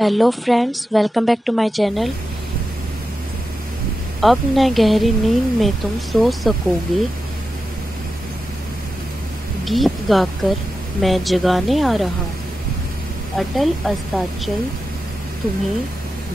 Hello friends welcome back to my channel अब न गहरी नींद में तुम सो सकोगे। गीत गाकर मैं जगाने आ रहा अटल अस्ताचल तुम्हें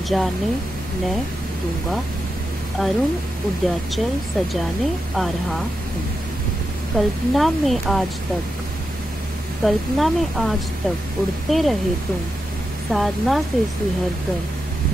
जाने न दूँगा। अरुण उद्याचल सजाने आ रहा हूँ। कल्पना में आज तक, कल्पना में आज तक उड़ते रहे तुम। साधना से सिहर कर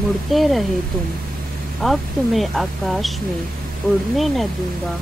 मुड़ते रहे तुम। अब तुम्हें आकाश में उड़ने न दूँगा।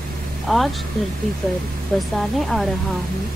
आज धरती पर बसाने आ रहा हूँ।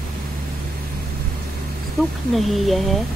सुख नहीं यह,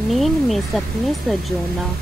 नींद में सपने सजोना।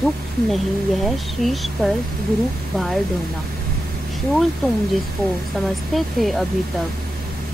दुख नहीं यह, शीश पर गुरु भार ढोना। शूल तुम जिसको समझते थे अभी तक,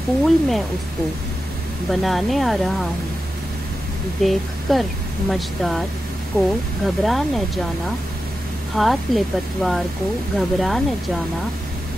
फूल मैं उसको बनाने आ रहा हूँ। देखकर मझदार को घबरा न जाना, हाथ ले पतवार को घबरा न जाना,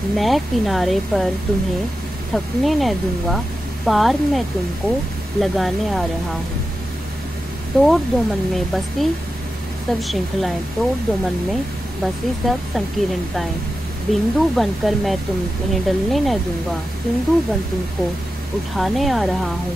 मैं किनारे पर तुम्हें थकने न दूँगा, पार मैं तुमको लगाने आ रहा हूँ। तोड़ दो मन में बसी सब श्रृंखलाएँ, तोड़ दो मन में बसी सब संकीर्णताएँ। बिंदु बनकर मैं तुम्हें डलने न दूँगा, सिंधु बन तुमको उठाने आ रहा हूँ।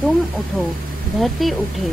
तुम उठो धरती उठे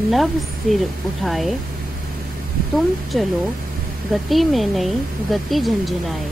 नव सिर उठाए, तुम चलो, गति में नहीं, गति झंझनाए।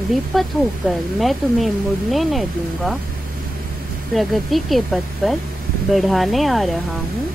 विपत होकर मैं तुम्हें मुड़ने न दूँगा, प्रगति के पथ पर बढ़ाने आ रहा हूँ।